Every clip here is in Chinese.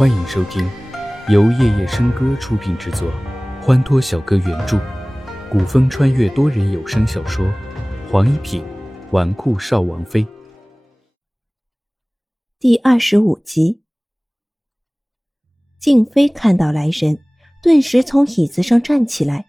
欢迎收听由夜夜笙歌出品制作，欢脱小哥原著，古风穿越多人有声小说《黄一品纨绔少王妃》第二十五集。静妃看到来人，顿时从椅子上站起来，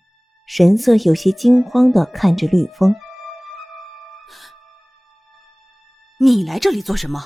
神色有些惊慌的看着绿风：“你来这里做什么？”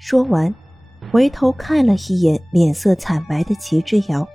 说完。回头看了一眼脸色惨白的齐之遥，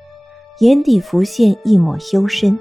眼底浮现一抹幽深。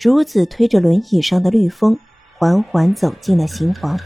竹子推着轮椅上的绿风，缓缓走进了刑房，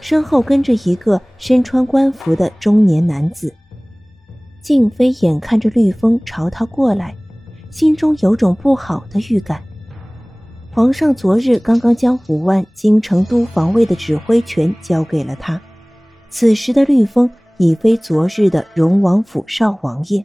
身后跟着一个身穿官服的中年男子。静妃眼看着绿风朝他过来，心中有种不好的预感。皇上昨日刚刚将五万京城都防卫的指挥权交给了他，此时的绿风。已非昨日的荣王府少王爷。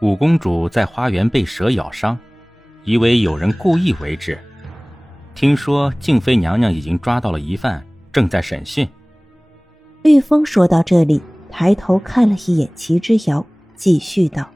五公主在花园被蛇咬伤，以为有人故意为之。听说静妃娘娘已经抓到了疑犯，正在审讯。玉峰说到这里，抬头看了一眼齐之遥，继续道：“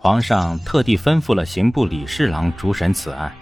皇上特地吩咐了刑部李侍郎主审此案，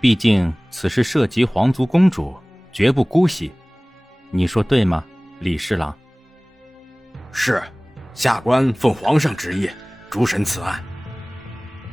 毕竟此事涉及皇族公主，绝不姑息。你说对吗？”李侍郎，是，下官奉皇上旨意主审此案。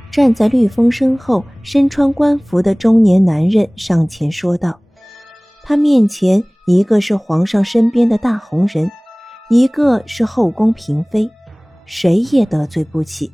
站在绿风身后，身穿官服的中年男人上前说道：“他面前一个是皇上身边的大红人，一个是后宫嫔妃，谁也得罪不起，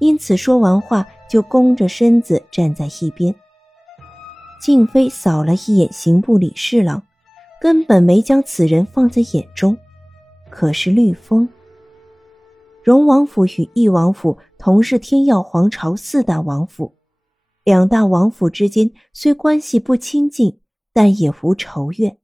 因此说完话就弓着身子站在一边。”静妃扫了一眼刑部李侍郎。根本没将此人放在眼中，可是绿风。荣王府与义王府同是天耀皇朝四大王府，两大王府之间虽关系不亲近，但也无仇怨。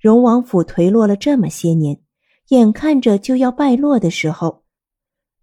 荣王府颓落了这么些年，眼看着就要败落的时候，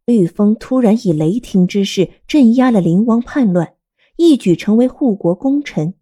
绿风突然以雷霆之势镇压了灵王叛乱，一举成为护国功臣。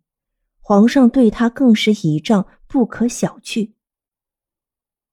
皇上对他更是倚仗不可小觑。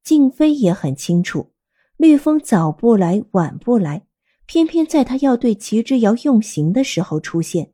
静妃也很清楚，绿风早不来晚不来，偏偏在他要对齐之遥用刑的时候出现，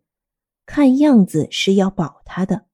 看样子是要保他的。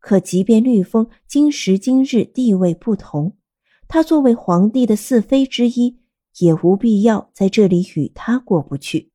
可即便绿风今时今日地位不同，他作为皇帝的四妃之一，也无必要在这里与他过不去。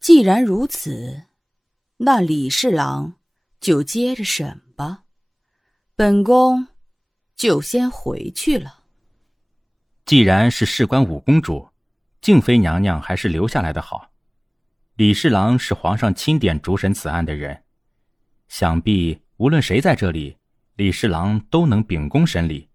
既然如此，那李侍郎。就接着审，本宫就先回去了。既然是事关五公主，静妃娘娘还是留下来的好。李侍郎是皇上钦点主审此案的人，想必无论谁在这里，李侍郎都能秉公审理。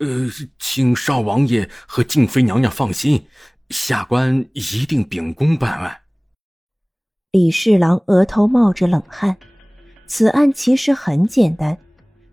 呃，请少王爷和静妃娘娘放心，下官一定秉公办案。李侍郎额头冒着冷汗。此案其实很简单，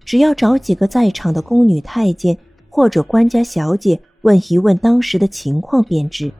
只要找几个在场的宫女太监或者官家小姐问一问当时的情况便知。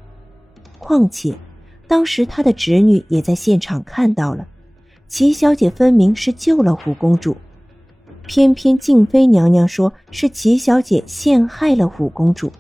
况且，当时他的侄女也在现场看到了，齐小姐分明是救了五公主，偏偏静妃娘娘说是齐小姐陷害了五公主。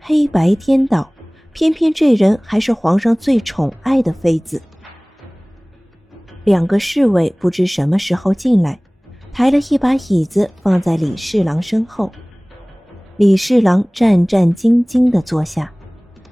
黑白颠倒，偏偏这人还是皇上最宠爱的妃子。两个侍卫不知什么时候进来，抬了一把椅子放在李侍郎身后。李侍郎战战兢兢地坐下，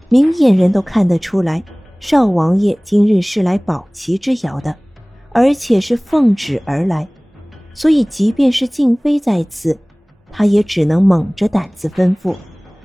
明眼人都看得出来，少王爷今日是来保齐之遥的，而且是奉旨而来，所以即便是静妃在此，他也只能猛着胆子吩咐，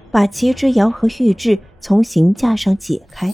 把齐之遥和玉质从刑架上解开。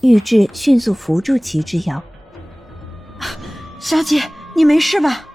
玉质迅速扶住齐之遥。小姐，你没事吧？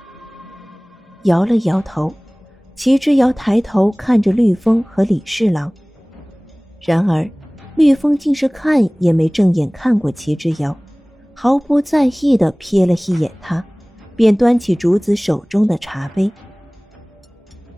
摇了摇头，齐之遥抬头看着绿风和李侍郎。然而，绿风竟是看也没正眼看过齐之遥，毫不在意的瞥了一眼他，便端起竹子手中的茶杯。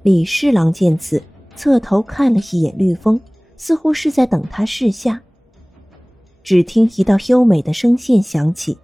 李侍郎见此，侧头看了一眼绿风，似乎是在等他示下。只听一道优美的声线响起。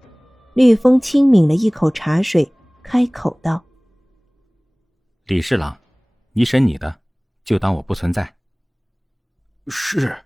绿风轻抿了一口茶水，开口道：“李侍郎，你审你的，就当我不存在。是。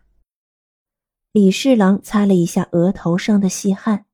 李侍郎擦了一下额头上的细汗，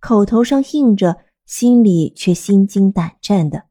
口头上应着，心里却心惊胆战的。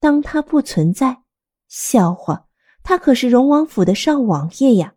当他不存在，笑话，他可是荣王府的少王爷呀！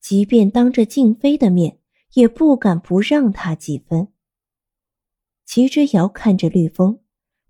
即便当着静妃的面，也不敢不让他几分。齐之遥看着绿风，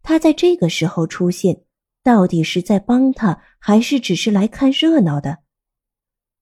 他在这个时候出现，到底是在帮他，还是只是来看热闹的？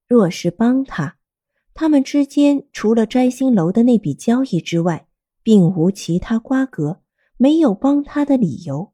若是帮他，他们之间除了摘星楼的那笔交易之外，并无其他瓜葛，没有帮他的理由。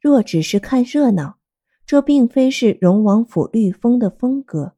若只是看热闹，这并非是荣王府绿风的风格。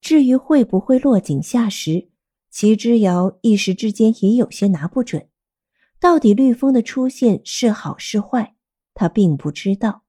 至于会不会落井下石，齐之遥一时之间也有些拿不准。到底绿风的出现是好是坏，他并不知道。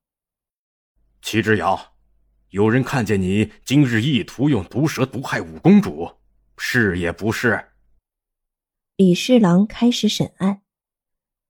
齐之遥，有人看见你今日意图用毒蛇毒害五公主，是也不是？李侍郎开始审案，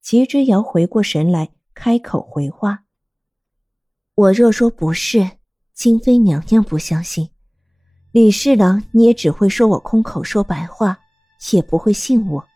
齐之遥回过神来，开口回话：“我若说不是，金妃娘娘不相信；李侍郎，你也只会说我空口说白话，也不会信我。”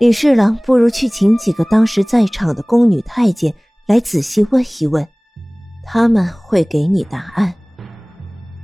李侍郎，不如去请几个当时在场的宫女太监来仔细问一问，他们会给你答案。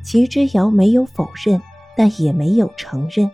齐之遥没有否认，但也没有承认。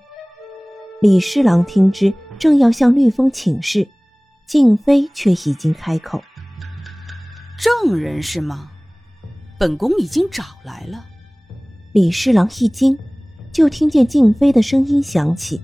李侍郎听之，正要向绿风请示，静妃却已经开口：“证人是吗？本宫已经找来了。”李侍郎一惊，就听见静妃的声音响起：“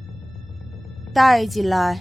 带进来。”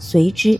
随之，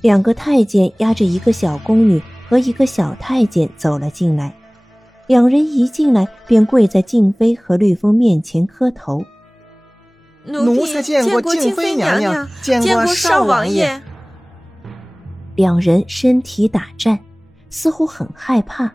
两个太监押着一个小宫女和一个小太监走了进来。两人一进来，便跪在静妃和绿风面前磕头。奴才见过静妃娘娘，见过少王爷。两人身体打颤，似乎很害怕。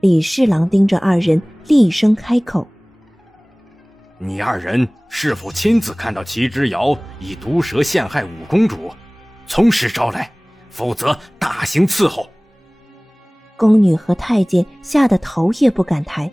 李侍郎盯着二人，厉声开口。你二人是否亲自看到齐之遥以毒蛇陷害五公主？从实招来，否则大刑伺候。宫女和太监吓得头也不敢抬，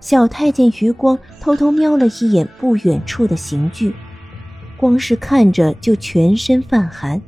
小太监余光偷偷瞄了一眼不远处的刑具，光是看着就全身泛寒，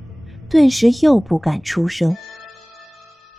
顿时又不敢出声。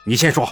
你先说。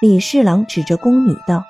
李侍郎指着宫女道：“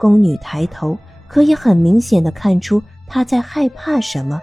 宫女抬头。”可以很明显的看出她在害怕什么。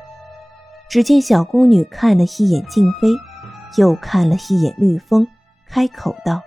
只见小宫女看了一眼静妃，又看了一眼绿风，开口道：“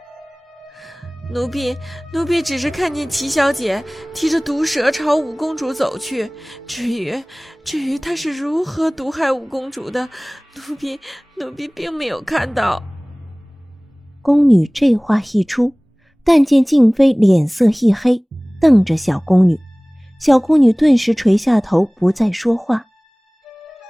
奴婢，奴婢只是看见齐小姐提着毒蛇朝五公主走去。至于，至于她是如何毒害五公主的，奴婢，奴婢并没有看到。”宫女这话一出，但见静妃脸色一黑，瞪着小宫女。小宫女顿时垂下头，不再说话。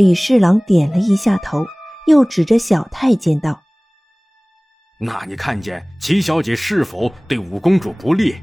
李侍郎点了一下头，又指着小太监道：“那你看见齐小姐是否对五公主不利？”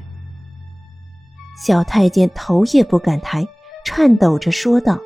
小太监头也不敢抬，颤抖着说道：“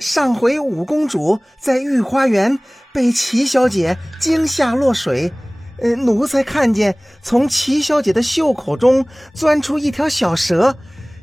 上回五公主在御花园被齐小姐惊吓落水，呃，奴才看见从齐小姐的袖口中钻出一条小蛇。”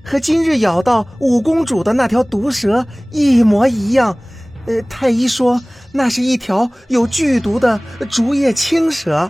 和今日咬到五公主的那条毒蛇一模一样，呃，太医说那是一条有剧毒的竹叶青蛇。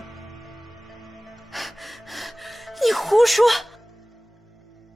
你胡说！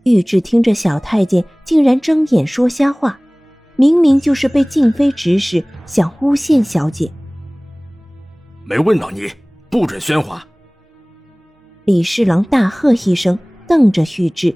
玉质听着小太监竟然睁眼说瞎话，明明就是被静妃指使想诬陷小姐。没问到你，不准喧哗！李侍郎大喝一声，瞪着玉质。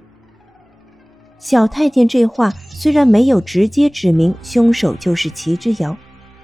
小太监这话虽然没有直接指明凶手就是齐之遥，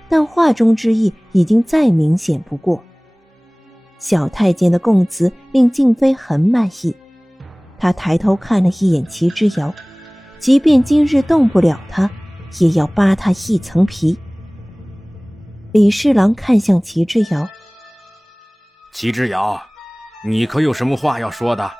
但话中之意已经再明显不过。小太监的供词令静妃很满意，她抬头看了一眼齐之遥，即便今日动不了他，也要扒他一层皮。李侍郎看向齐之遥：“齐之遥，你可有什么话要说的？”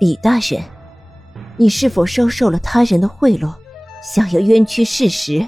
李大人。你是否收受了他人的贿赂，想要冤屈事实？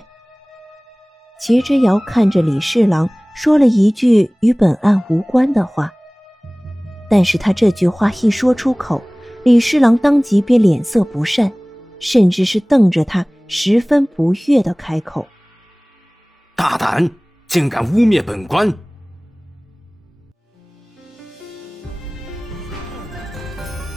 齐之遥看着李侍郎，说了一句与本案无关的话。但是他这句话一说出口，李侍郎当即便脸色不善，甚至是瞪着他，十分不悦的开口：“大胆，竟敢污蔑本官！”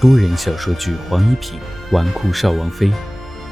多人小说剧《黄一品纨绔少王妃》，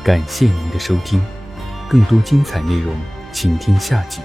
感谢您的收听，更多精彩内容，请听下集。